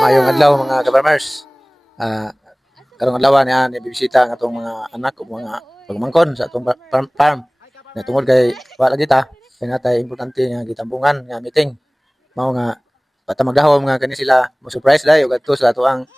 Mayong adlaw mga ka-farmers. Ah, karong adlaw niya ni bibisita ang atong mga anak o mga pagmangkon sa atong fa- farm. farm. Na tungod kay wala kita, kay natay importante nga gitambungan nga meeting. Mao nga pata magdahom nga kani sila mo surprise dai ug adto sa ato ang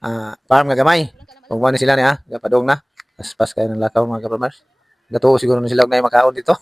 ah, farm nga gamay. Kung ni sila niya, padong na. Paspas kayo ng lakaw mga ka-farmers. Dato siguro na sila nay makaon dito.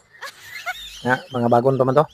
Nga, mga bagon pa man to.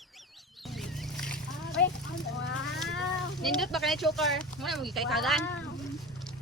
Nindot ba ka na choker? Mo na kay kagan.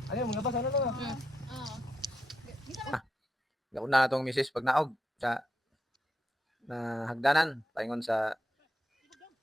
Ano yung mga basa na lang? Gauna na itong misis pag naog sa na hagdanan paingon sa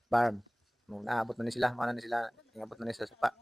farm. Nung naabot na ni sila, mana ni sila, ingabot na ni sa sapa.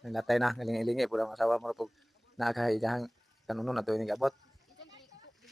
Nang latay na, galing-ilingi, pura mga asawa mo pag nakakahidahang kanuno na ito yung abot.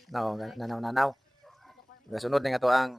No, nanaw-nanaw. Gasunod na nga to ang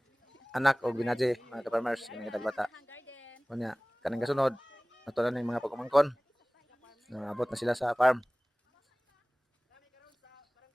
anak o binaje, mga ka-farmers, yung mga bata. Kunya, kanang gasunod, nato na yung mga pagkumangkon. Naabot na sila sa farm.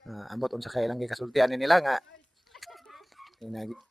Ah, ambot unsa kay lang kasultian ni nila nga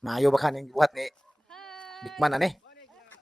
maayo ba kaning buhat ni Bikman ani?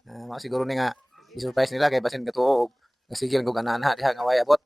Ah, mao siguro ni nga i-surprise nila kay basin katuo og nasigil kog anana diha nga way abot.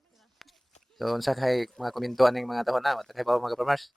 So unsa kay mga komento aning mga tahon na matag kay pa mga farmers.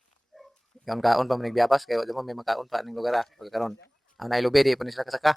Kaon kaon pa man nagbiabas kay wala mo may makaon pa ning lugar ah pagkaron ang nailubi di pa ni sila kasaka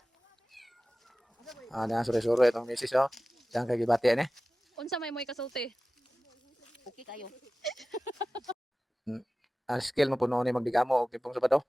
ah na sure-sure itong misis oh diyan kay gibati ani Unsa may moy kasulti? Okay kayo. ang skill mo puno ni magdigamo og tipong sabato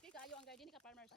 Okay kayo ang garden ka farmers.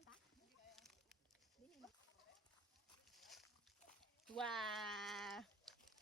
Wow.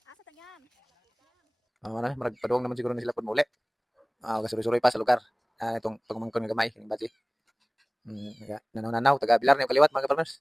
Asa tanyan? Ah, uh, marag paduong naman siguro ni sila pud muli. Ah, uh, suri pa sa lugar. Ah, itong pagmangkon nga gamay kining baji. Mm, nanaw-nanaw taga Bilar ni kaliwat mga farmers.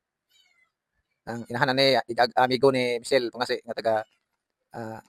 Ang inahanan ni igag amigo ni Michelle pangasi nga taga ah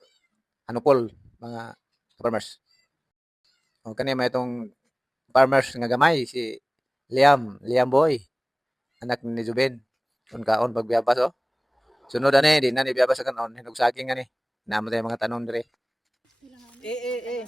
Anupol mga farmers. O kani may itong farmers nga gamay si Liam, Liam Boy. Anak ni Juben. Kun kaon pagbiyabas oh. Sunod ani di na ni biyabas kanon hinug saging ani. Namo tayo mga tanom dire. Eh, eh, eh.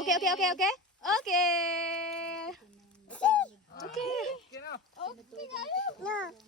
Okay, okay, okay, okay. Okay. Okay.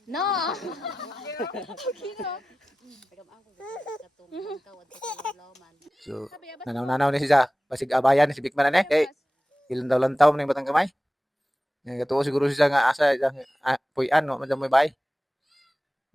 No. So, nanaw-nanaw ni siya. Basig abayan ni si Bigman ani. Eh, ilan daw lantaw man yung batang kamay. Nga katuo siguro siya nga asa isang ah, puyan no man mo bay.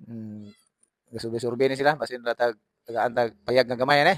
Hmm. Gasurbe-surbe ni sila basin ratag tagaan tag payag nga gamay ani.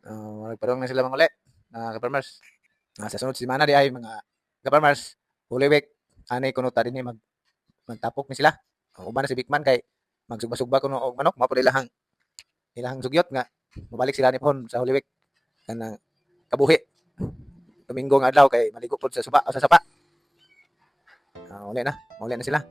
Uh, nagparong na sila mga uli. Na ka-farmers. Ah, sa sunod si Mana di ay mga ka-farmers. Holy week. Anay kuno ta din ni mag magtapok ni sila. Ang uban na si Bigman kay magsugba-sugba kuno og manok mapud ilahang ilahang sugyot nga mabalik sila ni Pon sa Holy Week. Kanang kabuhi. Domingo nga adlaw kay maligo pod sa suba o sa sapa. Ah, uli na, uli na sila.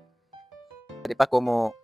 Di pa ko mo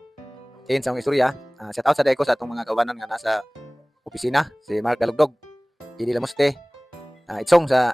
in sa akong istorya. Ah, shout out sa day sa atong mga kawanan nga nasa opisina, si Mark Galugdog, Idi Lamuste, ah, Itsong sa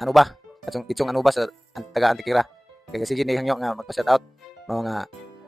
ano ba? Itsong, Itsong ano ba sa an- taga Antikira. Kaya sige ni hangyo nga magpa-shout out mga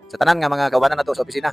sa tanan nga mga kawanan nato sa opisina.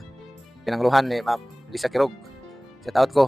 Pinangluhan ni Ma'am Lisa Kirog. Shout out ko.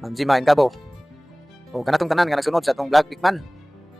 Ma'am Jima Incabo. O kanatong tanan nga nagsunod sa atong vlog Bigman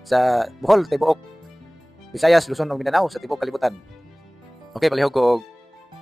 sa Bohol, Tibuok, Visayas, Luzon ug Mindanao sa tibuok kalibutan. Okay, palihog ko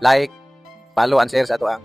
like, follow and share sa ato ang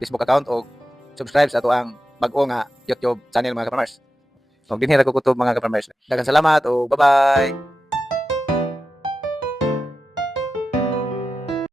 Facebook account o subscribe sa ato ang bag-o nga YouTube channel mga ka-farmers. Og dinhi ra ko kutob mga ka-farmers. Daghang salamat o bye-bye.